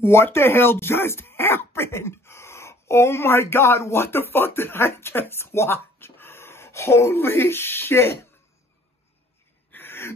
What the hell just happened? Oh my God, what the fuck did I just watch? Holy shit.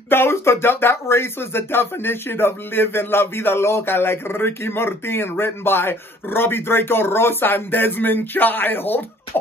That was the, that race was the definition of living La Vida Loca like Ricky Martin written by Robbie Draco Rosa and Desmond Child.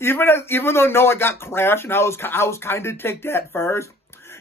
even as, even though Noah got crashed and I was, I was kind of ticked at first,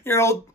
you know,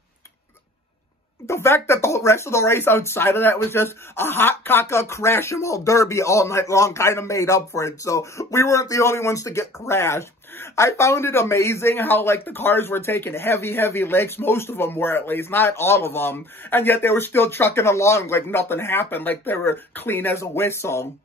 the fact that the rest of the race outside of that was just a hot caca crash em all derby all night long kind of made up for it. So we weren't the only ones to get crashed. I found it amazing how like the cars were taking heavy, heavy licks. Most of them were at least, not all of them. And yet they were still trucking along like nothing happened, like they were clean as a whistle.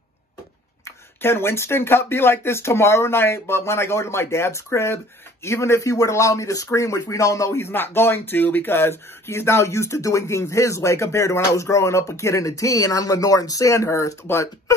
Can Winston Cup be like this tomorrow night? But when I go to my dad's crib, even if he would allow me to scream, which we don't know he's not going to because he's now used to doing things his way compared to when I was growing up a kid and a teen on Lenore and Sandhurst. But,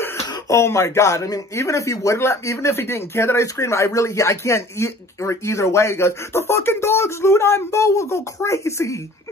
oh my God. I mean, even if he would let me, even if he didn't care that I scream, I really, I can't eat either way. He goes, the fucking dogs, Luna and Bo oh, will go crazy.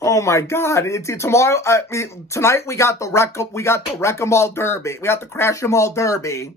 Oh my God! It's, tomorrow, uh, tonight we got the wreck. We got the wreck 'em all derby. We got the crash 'em all derby.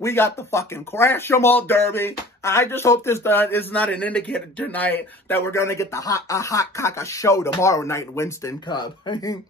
We got the fucking crash 'em all derby. I just hope this uh, is not an indicator tonight that we're gonna get the hot a hot caca show tomorrow night in Winston Cup.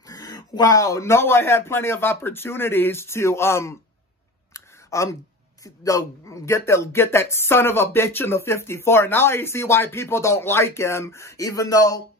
wow, Noah had plenty of opportunities to um um get the get that son of a bitch in the 54. Now I see why people don't like him, even though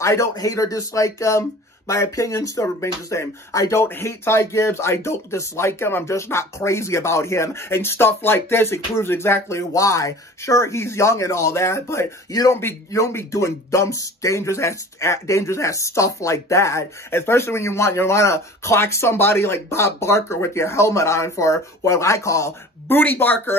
I don't hate or dislike him. My opinion still remains the same. I don't hate Ty Gibbs. I don't dislike him. I'm just not crazy about him. And stuff like this, proves exactly why. Sure, he's young and all that, but you don't be you don't be doing dumb, dangerous ass, dangerous ass stuff like that. Especially when you want you want to clock somebody like Bob Barker with your helmet on for what I call booty Barker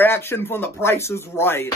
action from The Price is Right.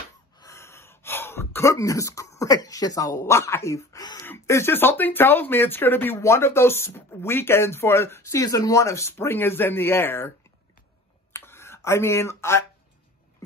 goodness gracious alive. It's just something tells me it's going to be one of those weekends for season one of Spring is in the Air. I mean, I,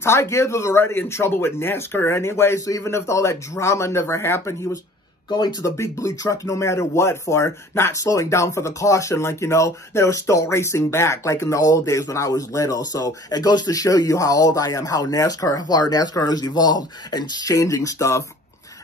Ty Gibbs was already in trouble with NASCAR anyway, so even if all that drama never happened, he was going to the big blue truck no matter what for not slowing down for the caution. Like, you know, they were still racing back like in the old days when I was little. So it goes to show you how old I am, how NASCAR, how far NASCAR has evolved and changing stuff.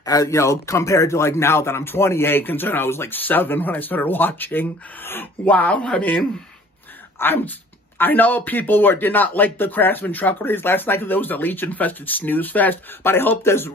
Uh, you know, compared to like now that I'm 28, considering I was like seven when I started watching. Wow. I mean, I'm I know people were, did not like the Craftsman truck race last night because it was a leech-infested snooze fest, but I hope this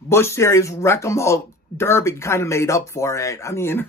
Busch Series Wreck 'em All Derby kind of made up for it. I mean,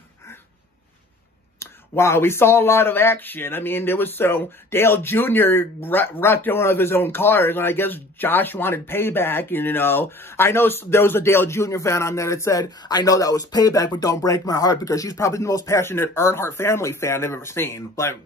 wow, we saw a lot of action. I mean, there was so Dale Jr. wrecked one of his own cars, and I guess Josh wanted payback. And, you know, I know there was a Dale Jr. fan on there that said, I know that was payback, but don't break my heart because she's probably the most passionate Earnhardt family fan I've ever seen. But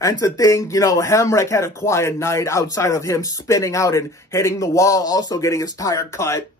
and to think, you know, Hemric had a quiet night outside of him spinning out and hitting the wall, also getting his tire cut.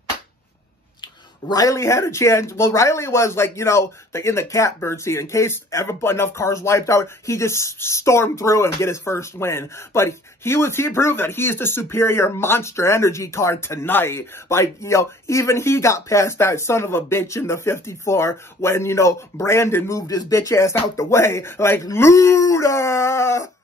Riley had a chance. Well, Riley was like, you know, the, in the catbird seat. In case ever enough cars wiped out, he just stormed through and get his first win. But he was, he proved that he is the superior monster energy car tonight. By, you know, even he got past that son of a bitch in the 54 when, you know, Brandon moved his bitch ass out the way like Luda.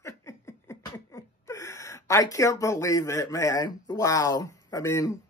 I can't believe it, man. Wow. I mean,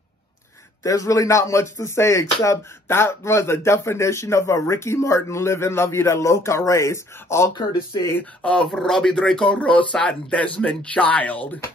there's really not much to say except that was a definition of a Ricky Martin living La Vida Loca race, all courtesy of Robbie Draco Rosa and Desmond Child.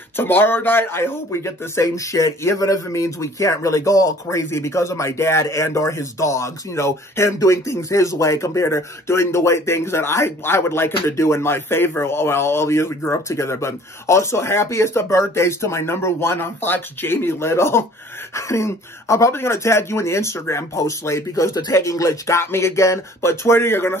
Tomorrow night, I hope we get the same shit, even if it means we can't really go all crazy because of my dad and or his dogs. You know, him doing things his way compared to doing the way things that I, I would like him to do in my favor well, all the years we grew up together. But also, happiest of birthdays to my number one on Fox, Jamie Little. I mean, I'm probably going to tag you in the Instagram post late because the tagging glitch got me again. But Twitter, you're going to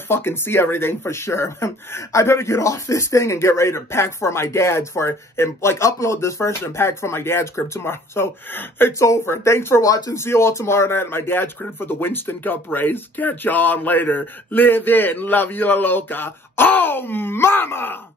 fucking see everything for sure. I better get off this thing and get ready to pack for my dad's for and like upload this first and pack for my dad's crib tomorrow. So it's over. Thanks for watching. See you all tomorrow night at my dad's crib for the Winston Cup race. Catch you on later. Live in La Vida Loca. Oh, mama!